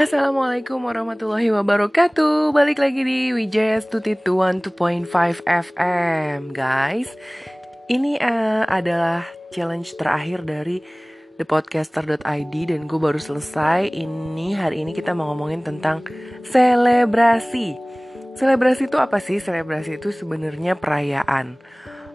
Assalamualaikum warahmatullahi wabarakatuh. Balik lagi di Wijaya Stuti 2.5 FM Guys Ini uh, adalah challenge terakhir dari thepodcaster.id Dan gue baru selesai. Ini hari ini kita mau ngomongin tentang selebrasi. Selebrasi itu apa sih? Selebrasi itu sebenarnya perayaan.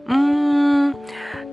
Hmm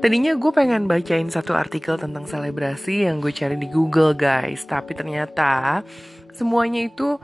Tadinya gue pengen bacain satu artikel tentang selebrasi yang gue cari di Google guys. Tapi ternyata semuanya itu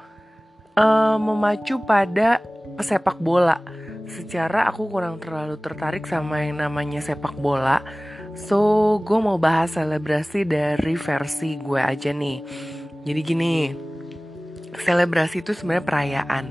uh, memacu pada sepak bola. Secara aku kurang terlalu tertarik sama yang namanya sepak bola. So gue mau bahas selebrasi dari versi gue aja nih. Jadi gini Selebrasi itu sebenarnya perayaan.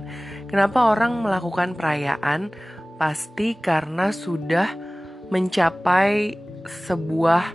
Kenapa orang melakukan perayaan? Pasti karena sudah mencapai sebuah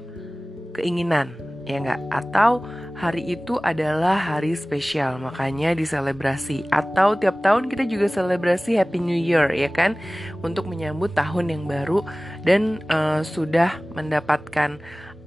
keinginan ya enggak atau hari itu adalah hari spesial makanya diselebrasi. Atau tiap tahun kita juga selebrasi Happy New Year ya kan? Untuk menyambut tahun yang baru dan uh, sudah mendapatkan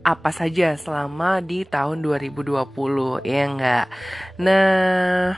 apa saja selama di tahun 2020 ya enggak nah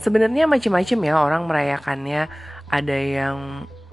sebenarnya macam-macam ya orang merayakannya. Ada yang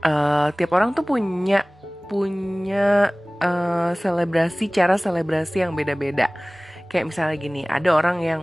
uh, tiap orang tuh punya punya uh, selebrasi cara selebrasi yang beda-beda. Kayak misalnya gini, ada orang yang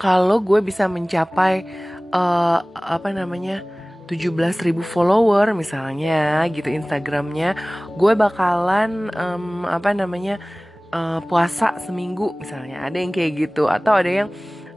kalau gue bisa mencapai uh, apa namanya 17.000 follower misalnya gitu Instagramnya, gue bakalan um, apa namanya uh, puasa seminggu misalnya. Ada yang kayak gitu atau ada yang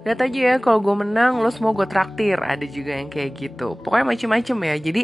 lihat aja ya kalau gue menang lo semua gue traktir ada juga yang kayak gitu pokoknya macem-macem ya jadi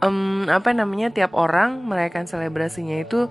um, apa namanya tiap orang merayakan selebrasinya itu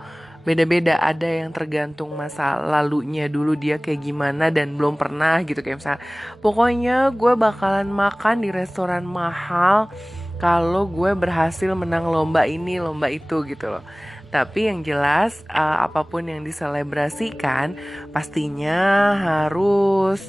beda-beda. Ada yang tergantung masa lalunya dulu dia kayak gimana dan belum pernah gitu. Kayak misalnya pokoknya gue bakalan makan di restoran mahal kalau gue berhasil menang lomba ini lomba itu gitu loh. Tapi yang jelas uh, apa pun yang diselebrasikan pastinya harus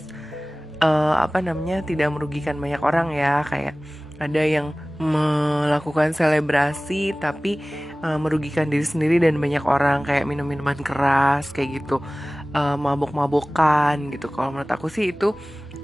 uh, apa namanya tidak merugikan banyak orang ya. Kayak ada yang melakukan selebrasi tapi uh, merugikan diri sendiri dan banyak orang kayak minum minuman keras kayak gitu. Uh, mabok-mabokan gitu. Kalau menurut aku sih itu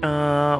uh,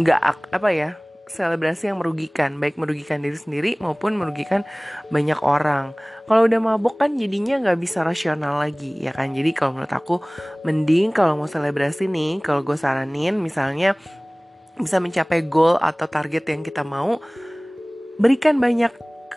nggak uh, apa ya selebrasi yang merugikan. Baik merugikan diri sendiri maupun merugikan banyak orang. Kalau udah mabok kan jadinya nggak bisa rasional lagi ya kan? Jadi kalau menurut aku mending kalau mau selebrasi nih kalau gue saranin misalnya bisa mencapai goal atau target yang kita mau, berikan banyak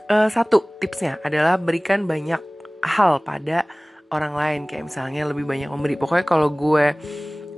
uh, satu tipsnya adalah berikan banyak hal pada orang lain kayak misalnya lebih banyak memberi. Pokoknya kalau gue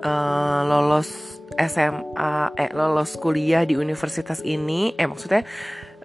uh, lolos SMA, eh lolos kuliah di universitas ini, eh maksudnya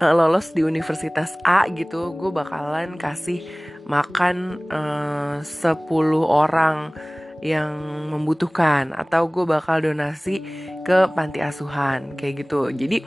uh, lolos di universitas A gitu, gue bakalan kasih makan uh, 10 orang yang membutuhkan atau gue bakal donasi ke panti asuhan kayak gitu. Jadi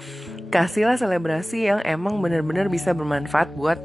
kasihlah selebrasi yang emang benar-benar bisa bermanfaat buat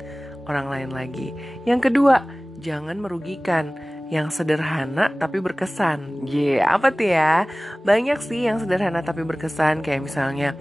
orang lain lagi. Yang kedua jangan merugikan. Yang sederhana tapi berkesan. Ye, yeah, apa tuh ya? Banyak sih yang sederhana tapi berkesan. Kayak misalnya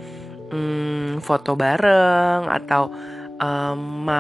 hmm, foto bareng atau um,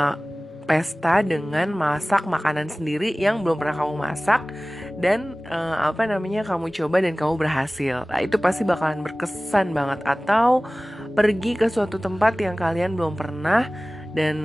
pesta dengan masak makanan sendiri yang belum pernah kamu masak dan uh, apa namanya kamu coba dan kamu berhasil. Nah, itu pasti bakalan berkesan banget atau pergi ke suatu tempat yang kalian belum pernah dan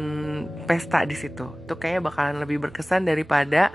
pesta di situ. Itu kayaknya bakalan lebih berkesan daripada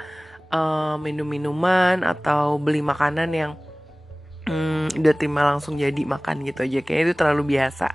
uh, minum-minuman atau beli makanan yang um, udah terima langsung jadi makan gitu aja. Kayaknya itu terlalu biasa.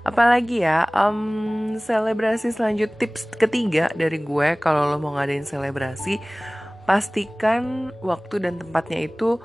Apalagi ya, um, selebrasi selanjut tips ketiga dari gue kalau lo mau ngadain selebrasi pastikan waktu dan tempatnya itu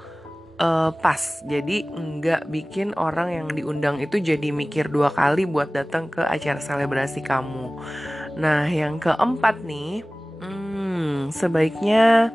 uh, pas. Jadi nggak bikin orang yang diundang itu jadi mikir dua kali buat datang ke acara selebrasi kamu. Nah, yang keempat nih, hmm, sebaiknya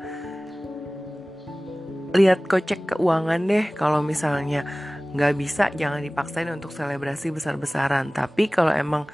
lihat kocek keuangan deh. Kalau misalnya nggak bisa, jangan dipaksain untuk selebrasi besar-besaran. Tapi kalau emang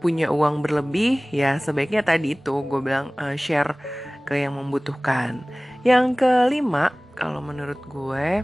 punya uang berlebih, ya sebaiknya tadi itu gue bilang uh, share ke yang membutuhkan. Yang kelima, kalau menurut gue,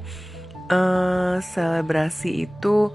uh, selebrasi itu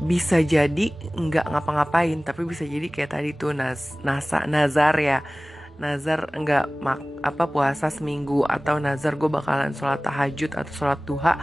bisa jadi nggak ngapa-ngapain, tapi bisa jadi kayak tadi tuh nas, nasa, nazar ya. Nazar nggak mak apa puasa seminggu atau nazar gue bakalan sholat tahajud atau sholat duha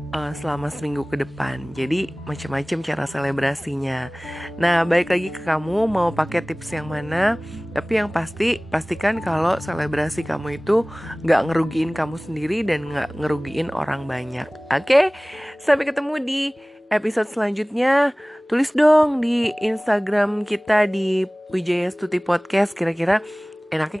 uh, selama seminggu ke depan. Jadi macam-macam cara selebrasinya. Nah, balik lagi ke kamu mau pakai tips yang mana? Tapi yang pasti pastikan kalau selebrasi kamu itu nggak ngerugiin kamu sendiri dan nggak ngerugiin orang banyak. Oke, sampai ketemu di episode selanjutnya. Tulis dong di Instagram kita di Wijaya Stuti Podcast. Kira-kira enaknya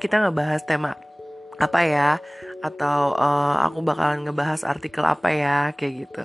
kita ngebahas tema apa ya? Atau uh, aku bakalan ngebahas artikel apa ya kayak gitu.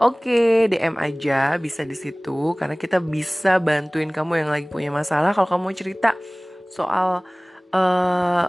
Oke, DM aja bisa di situ karena kita bisa bantuin kamu yang lagi punya masalah. Kalau kamu cerita soal uh,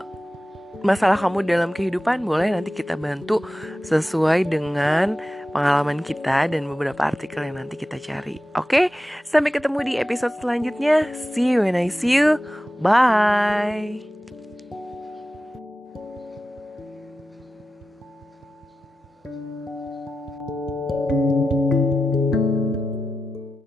masalah kamu dalam kehidupan, boleh nanti kita bantu sesuai dengan pengalaman kita dan beberapa artikel yang nanti kita cari. Oke, sampai ketemu di episode selanjutnya. See you when I see you. Bye.